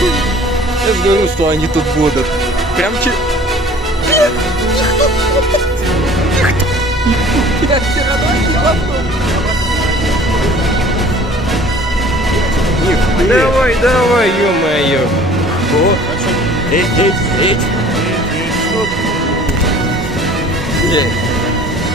Я же говорю, что они тут будут. Прям че... Давай, давай, ё-моё. О, эй, эй, эй. Блядь,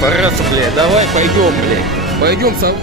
пора, блядь, давай пойдем, блядь. Пойдем сам.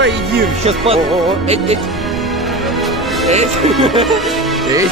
Давай, иди, сейчас под... Эй, эй. Эй. Эй.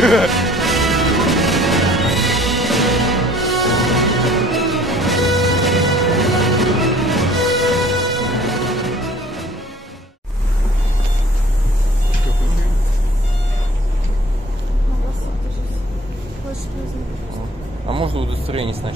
А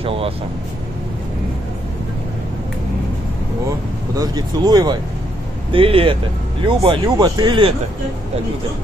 сначала ваше? О, подожди, Целуевой. Ты ли это? Люба, Люба, ты ли это? Так, Люба.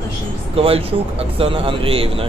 Ковальчук Оксана Андреевна.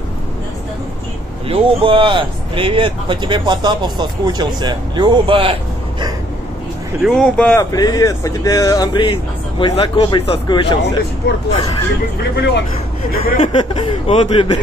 Люба, привет, по тебе Потапов соскучился. Люба, Люба, привет, по тебе Андрей, мой знакомый, Да, он соскучился. до сих пор плачет. Влюб- Влюблен. Вот, ребят,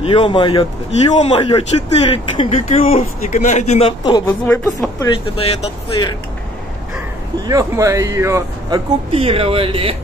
ё-моё, ё-моё, 4 ГКУшника на один автобус, вы посмотрите на этот цирк. Ё-моё, оккупировали.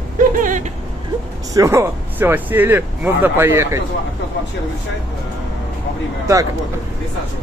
Все, все, сели, можно А- а поехать. А кто, а кто вообще разрешает э, во время Так. работы?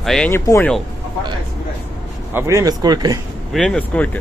А я не понял, собирайся. а время сколько? Время сколько?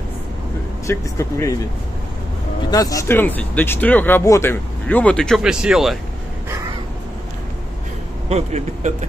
Чекни сколько времени. 15-14, до 4 работаем. Люба, ты чё присела? Вот, ребята.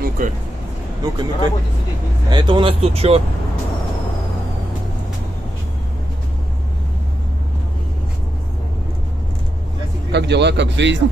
Ну-ка, ну-ка, ну-ка. А это у нас тут что? Как дела, как жизнь?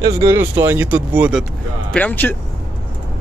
Я же говорю, что они тут будут. Да. Прям че...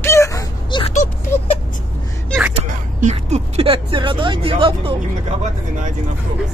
Пя- Их тут пять! Их тут, их тут пятеро на один автобус. Не многовато ли на один автобус?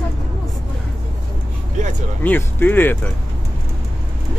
Пятеро. Миф, ты ли это?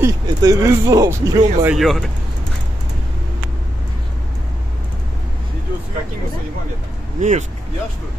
Ми, Это Рызов, ё-моё. Какими судьбами там? Миш, Я что ли?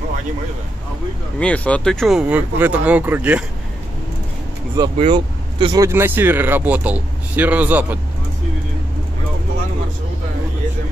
Ну, они мы же. А вы как? Миш, а ты что в, в этом округе? Забыл. Ты же вроде на севере работал. Северо-запад. На севере. Мы по плану маршрута едем.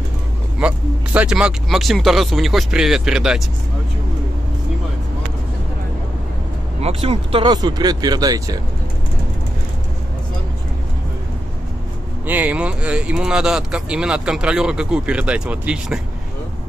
Кстати, Мак- Максиму Тарасову не хочешь привет передать? А что вы снимаете? Максиму Тарасову привет передайте. А сами что не передаете? Не, ему, э, ему надо от, именно от контролера какую передать, вот лично.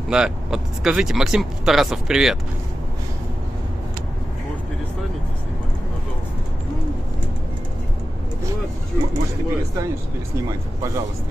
Да? Да, вот скажите, Максим Тарасов, привет. Может, перестанете снимать, пожалуйста? Может, ты перестанешь переснимать? Пожалуйста.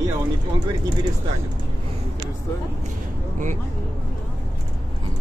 Не, он, не, он говорит, не перестанет. Не перестанете? М.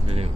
Блин.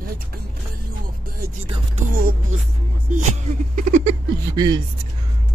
Пять контролеров на один автобус. Жесть.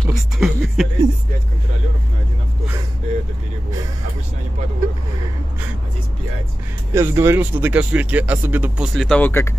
Просто Представляете, жесть. пять контролеров на один автобус. Это перебор. Обычно они по двое ходят. А здесь пять. Я же говорю, что до кошельки, особенно после того, как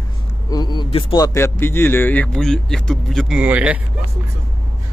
бесплатные отменили, их, будет, их тут будет море. Пасутся.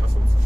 Пасутся.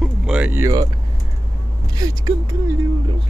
Мое. Пять контролеров.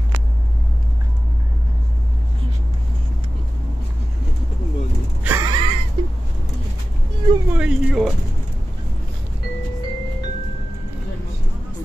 Ё-моё.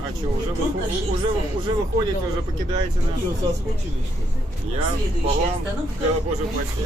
А что, уже, вы, уже, уже выходите, уже покидаете нас? Что, соскучились, что ли? Я по вам, да, боже упаси.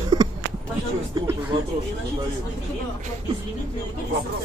Что глупый вопрос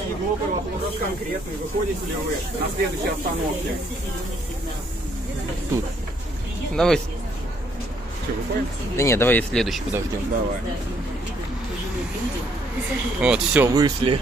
не глупый, вопрос конкретный. Выходите ли вы на следующей остановке? Тут. Давай. Что, выходим? Да не, давай следующий подождем. Давай. Вот, все, вышли.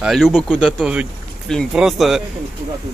А Люба куда тоже. Блин, просто.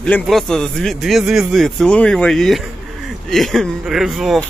Блин, просто зви- две звезды. Целуева и. И Рыжов.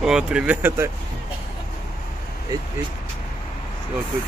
Вот, ребята.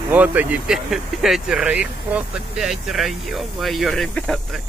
Вот, они, пя- пятеро. Их просто пятеро. Ё-моё, ребята.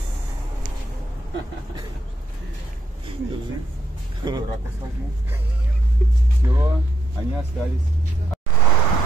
Все, они остались.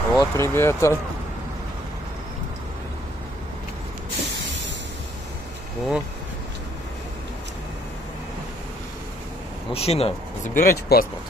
Вот, ребята. О. Мужчина, забирайте паспорт.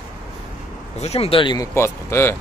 Зачем дали ему паспорт, а?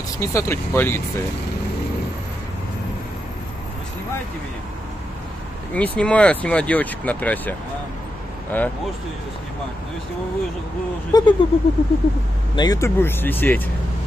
Это ж не сотрудник полиции. Вы снимаете меня? Не снимаю, снимаю девочек на трассе. А, А? можете ее снимать. Но если вы выложи- выложите, На YouTube будешь висеть.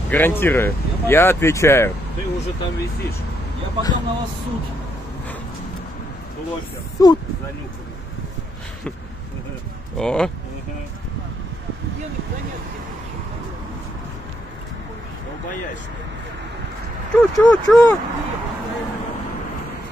Гарантирую. Я отвечаю. ты уже там висишь. Я подам на вас суд. Блогер. Суд. Занюханный. О, боясь. чу-чу-чу.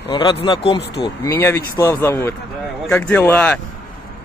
Рад знакомству. Меня Вячеслав зовут. Да, Как дела?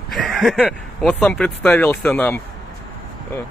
Вот сам представился нам. О.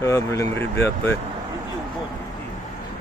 Вот, блин, ребята.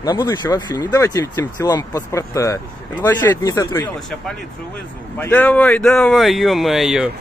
На будущее вообще не давайте этим телам паспорта. Это вообще это не дело, Сейчас полицию вызову. Поедем. Давай, давай, ё-моё.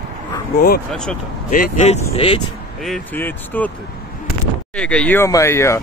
А что ты? эй, эй, эй. Эй, эй, что ты? Эго, ё-моё.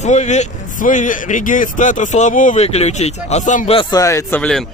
Свой, свой регистратор слабо выключить, а сам бросается, блин.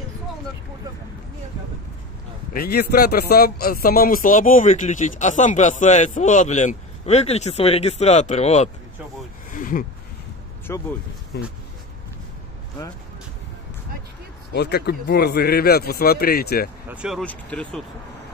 Регистратор сам- самому слабо выключить, а сам бросается. Вот, блин. Выключи свой регистратор, вот. И что будет? Что будет? А? Вот какой борзый, ребят, посмотрите. А что ручки трясутся?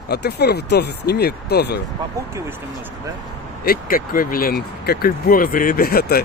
А ты форму тоже сними, тоже. Попукиваешь немножко, да? Эй, какой, блин, какой борзый, ребята.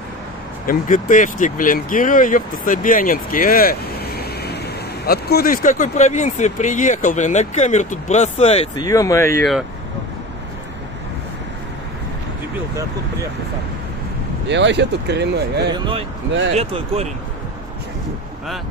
МГТшник, блин, герой, ёпта, Собянинский, а? Откуда, из какой провинции приехал, блин, на камеру тут бросается, ё-моё. Дебил, ты откуда приехал сам? Я вообще тут коренной, а? Коренной? Да. Где твой корень? А?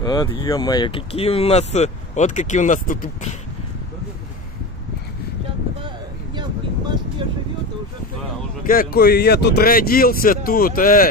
Вот, ё-моё, какие у нас, вот какие у нас тут... Сейчас два дня в Москве живет, и уже Да, уже Какой я тут родился тут, по-другому.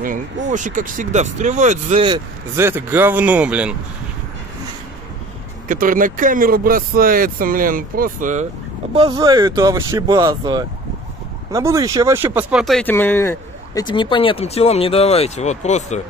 Блин, овощи, как всегда, встревают за, за это говно, блин. Который на камеру бросается, блин. Просто обожаю эту овощебазу. На будущее вообще паспорта этим, э, этим непонятным телам не давайте. Вот, просто.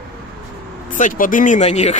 Кстати, подыми на них.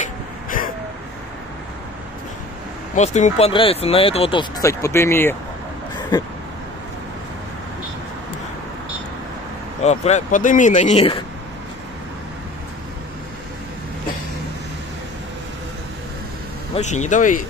Может, ему понравится, на этого тоже, кстати, подыми. А, подыми на них. Вообще, не давай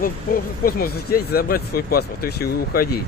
в космос взять, забрать свой паспорт и все, и уходить.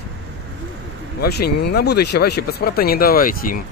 Вообще, на будущее вообще паспорта не давайте им.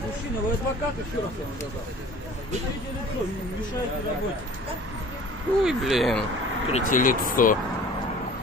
Мужчина, вы адвокат еще раз я вам задал. Ой, блин, третье лицо.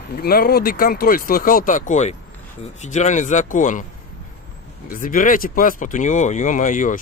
Народный контроль, слыхал такой? Федеральный закон. Забирайте паспорт у него, ё-моё.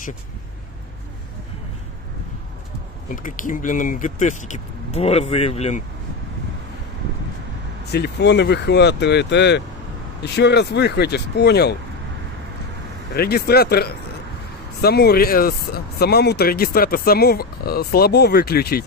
Вот какие, блин, МГТшники борзые, блин. Телефоны выхватывает, а? Еще раз выхватишь, понял? Регистратор саму, э, самому-то регистратор само э, слабо выключить.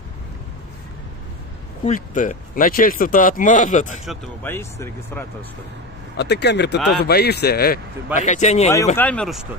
Хуль-то. Начальство-то отмажет. А что ты его боишься, регистратора, что ли? А ты камеры-то А? тоже боишься, э? Ты А боишься хотя не, не твою бо- камеру, что ли?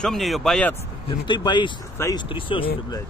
Чем мне ее бояться-то? Это ты боишься, стоишь, трясешься, блядь.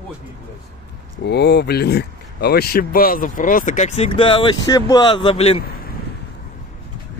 Убогий, блядь. О, блин. Овощи база, просто как всегда, овощи база, блин.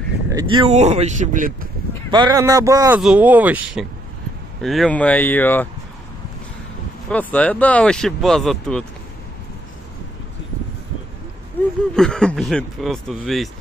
Где овощи, блин? Пора на базу, овощи. Ё-моё. Просто одна овощи база тут. Блин, просто жесть.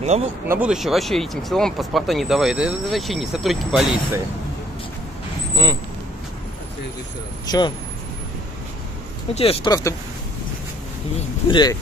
На, на будущее вообще этим телам паспорта не давай. Это вообще не сотрудники полиции. М. Чё? Ну тебе штраф-то... Блядь.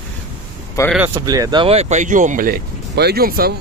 Параса, блядь. Давай, пойдем, блядь. Пойдем со...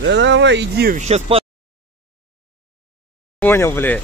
Да давай, иди, сейчас по... Понял, бля.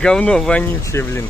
Говно вонючее, блин.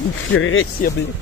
Нихера себе, блин.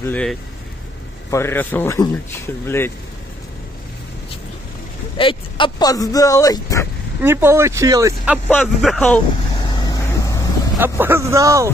Блять. Параша вонючая, блять. Эть, опоздал. Не получилось, опоздал. Опоздал.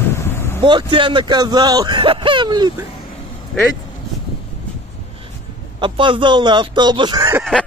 Бог тебя наказал. Блин. Эть. Опоздал на автобус.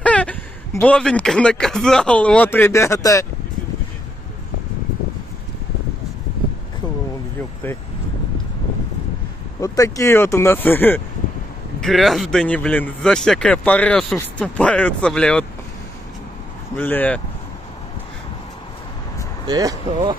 Боженька наказал. Вот, ребята. Клоун, ёпта. Вот такие вот у нас граждане, блин, за всякое парашу вступаются, бля, вот. Бля. Э, о.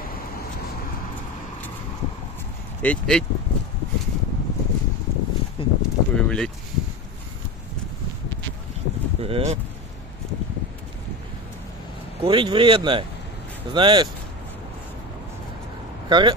Эй, эй. Ой, блядь. Э. Курить вредно. Знаешь?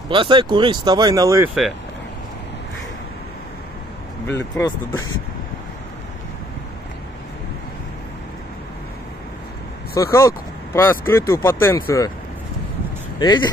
Бросай курить, вставай на лысые. Блин, просто... Слыхал про скрытую потенцию? Эти...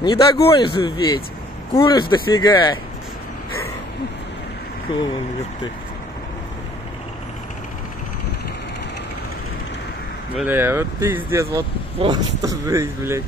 Не догонишь ведь. Куришь дофига. Клоун, ёпты. Бля, вот пиздец, вот просто жизнь, блядь.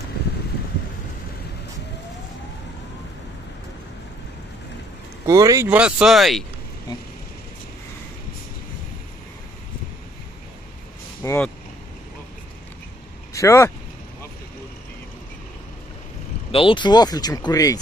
Курить бросай! Вот. Чё? Да лучше вафли, чем курить.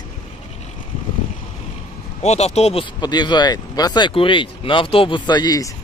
Вот автобус подъезжает. Бросай курить. На автобус садись.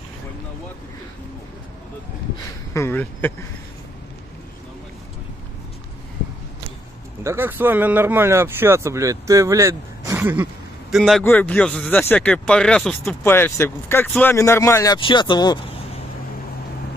Да как с вами нормально общаться, блядь? Ты, блядь, ты ногой бьешь, за всякое парашу вступаешься. Как с вами нормально общаться? Во-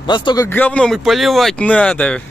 Вас только говном и поливать надо.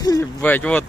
Ебать, вот.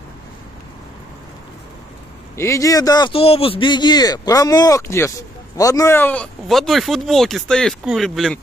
Иди до автобус, беги, промокнешь. В одной, в одной футболке стоишь, курит, блин.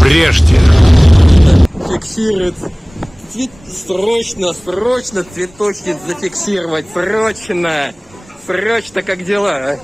Брежьте. Фиксирует. Цвет- Срочно, срочно цветочки зафиксировать. Срочно. Срочно, как дела, а?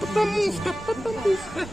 Потому что, потому что.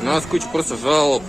У нас куча просто жалоб.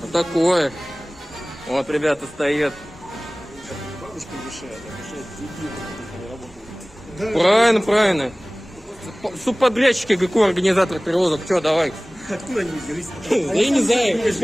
Вот такое. Вот ребята стоят. Правильно, правильно. П- Субподрядчики ГКО, организатор перевозок. Че, давай. Откуда они взялись? Я не знаю. Из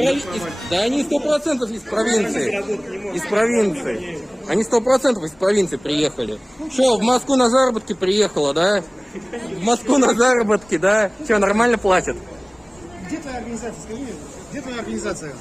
Да они сто процентов из провинции. Из провинции. Они сто процентов из провинции приехали. Что, в Москву на заработки приехала, да? В Москву на заработки, да? Че, нормально платят? Где твоя организация? Скажи мне, где твоя организация?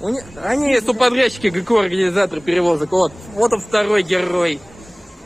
Не- Они субподрядчики ГКО, организатор перевозок. Вот, вот он второй герой.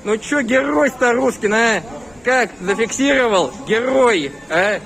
Ну чё, герой Старушкин, а? Как, зафиксировал? Герой, а?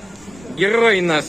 Герой наш.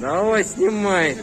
Давай, снимай.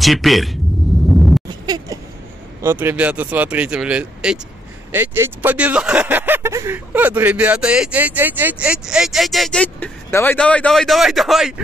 Теперь. Вот, ребята, смотрите, блядь. Эть, эть, эть, побежал. Вот, ребята, эть, эть, эть, эть, эть, эть, эть, эть, эть. Давай, давай, давай, давай, давай.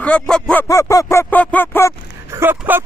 Хоп, хоп, хоп, хоп, хоп, хоп, хоп, хоп, хоп. Хоп, хоп.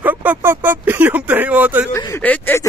Хоп, хоп, хоп, хоп. Ёпта, вот он. Эть, эть.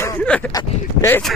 Эть.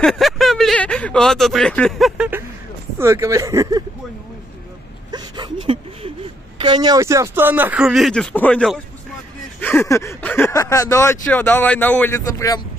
Бля, вот тут, ребят. Сука, бля. Коня у себя в штанах увидишь, понял? Ну а чё, давай на улице прям.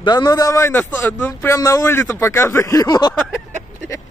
Да ну давай, на, ну, прям на улице покажи его.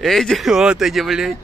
Эти, вот эти, блядь.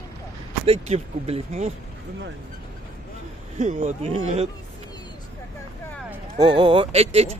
Дай кепку, блядь. ну. Вот, ребят. О, о, о, эть, эть.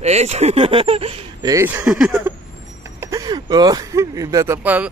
Эй, эй. О, ребята, по-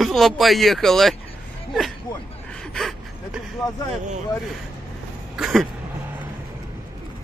пошло поехало. Конь. Это в глаза это говорю.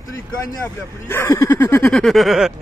Три коня, бля, приехали.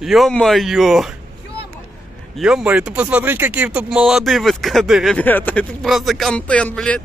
Ё-моё! Ё-моё, ты посмотри, какие тут молодые в СКД, ребята. Это просто контент, блядь.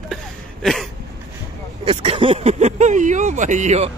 СК... Ё-моё!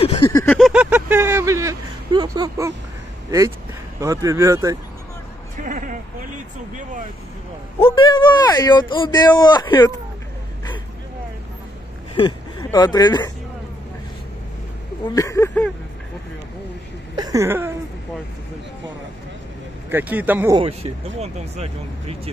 Блядь. Эть. Вот, ребята. Полицию убивают, убивают. Убивают, убивают. Вот, ребят. Уби- Выступаются за эти парад. Какие там овощи. Да вон там сзади он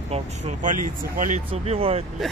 бабка, что полиция, полиция убивает, блядь.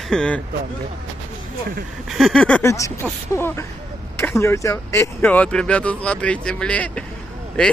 У тебя... Эй, вот, ребята, смотрите, блядь.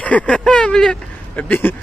Оби-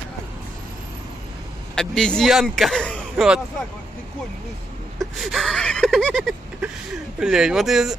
Обезьянка. Вот, блядь, вот из...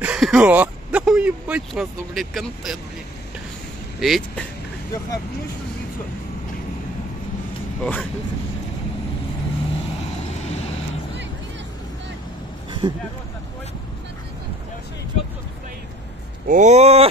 О, да уебать просто, блядь, контент, блядь. Эть. Тебя хапнешь в лицо? О. О,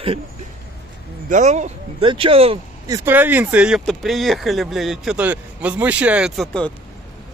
да, да чё, из провинции, ёпта, приехали, блядь, что-то возмущаются тут.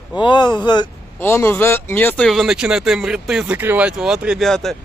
Он уже, он уже, место уже начинает им рты закрывать, вот, ребята.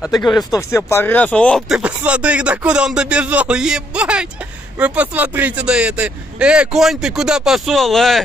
А ты говоришь, что все параша. Оп, ты посмотри, до куда он добежал, ебать! Вы посмотрите на это. Эй, конь, ты куда пошел, а?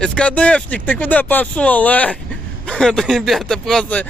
СКДшник, ты куда пошел, а? Ребята, просто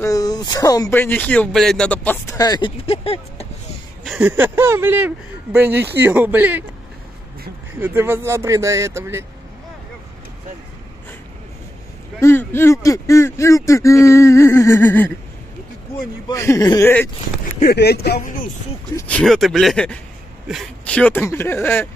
э, саунд Бенни Хилл, блядь, надо поставить, блядь. Блин, Бенни Хилл, блядь. Ты посмотри на это, блядь. Ёпта, ёпта, ты конь ебаный. Давлю, сука. Чё ты, бля? Чё ты, бля, а?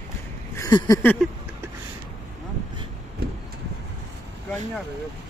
Коняра. я-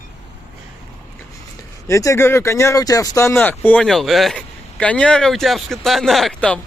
Я тебе говорю, коняра у тебя в штанах, понял? э? Коняра у тебя в штанах там.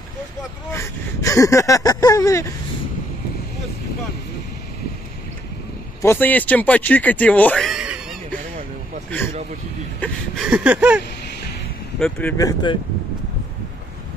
Просто есть чем почикать его. Вот, ребята.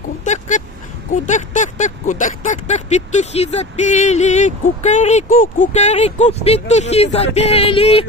Куда так, куда так так, куда так так, петухи запели, кукарику, кукарику, петухи запели.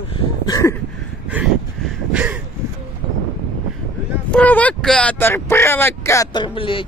Провокатор, провокатор, блядь.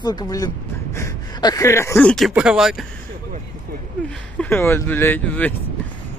Сука, блин. Охранники провок. Вот, блядь, жесть.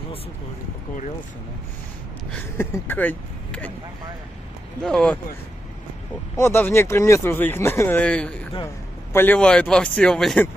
Ну, сука, блин, поковырялся, ну. Конь, конь. Да вот. Вот даже в некоторых местах уже их Да. поливают во все, блин.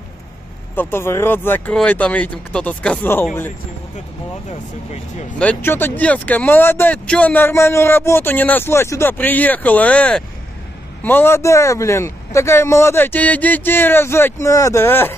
Там тоже рот закрой, там этим кто-то сказал, блин. Эта молодая сыпая дерзкая. Да что-то дерзкая, молодая, что нормальную работу не нашла, сюда приехала, э? Молодая, блин, такая молодая, тебе детей рожать надо, а?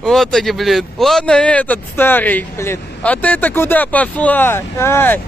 Вот они, блин. Ладно, этот старый, блин. А ты-то куда пошла? Ай!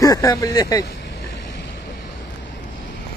Блять.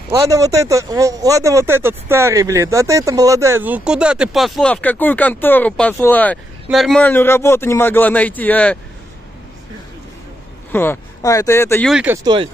Ладно, вот это, ладно, вот этот старый, блин. А ты-то молодая, ну куда ты пошла? В какую контору пошла? Нормальную работу не могла найти, а? А, это, это Юлька, ли?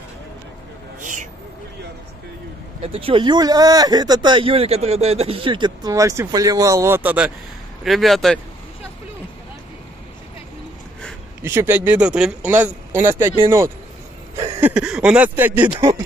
Это что, Юля? А, это та Юля, которая на этой щуке вовсю поливал. Вот она. Ребята, еще пять минут. У нас, у нас пять минут. У нас пять минут.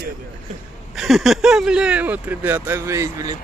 Бля, вот, ребята, жизнь, блин.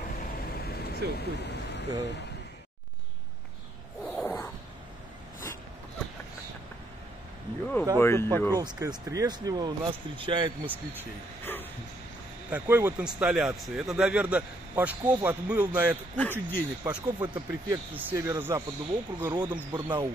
Так вот Покровская Стрешнева у нас встречает москвичей. Такой вот инсталляции. Это, наверное, Пашков отмыл на это кучу денег. Пашков это префект из северо-западного округа, родом с Барнаула.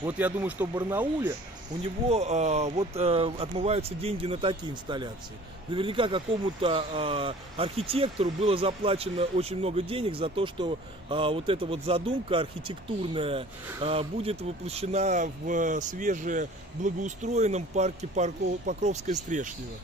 Вот я думаю, что в Барнауле у него а, вот а, отмываются деньги на такие инсталляции. Наверняка какому-то а, архитектору было заплачено очень много денег за то, что а, вот эта вот задумка архитектурная а, будет воплощена в свеже благоустроенном парке Парко- Покровская Стрешнева.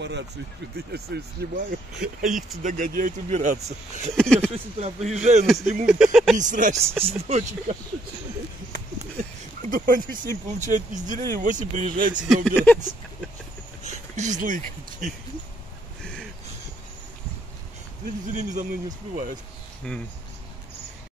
Это я все снимаю, а их туда гоняют убираться. Я в 6 утра приезжаю, но сниму весь срач с ночи. Потом они в 7 получают пизделей, и в 8 приезжают сюда убираться. Злые какие. Они все за мной не успевают.